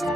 Marco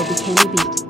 a beat.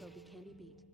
Go B. Candy Beat.